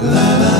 la la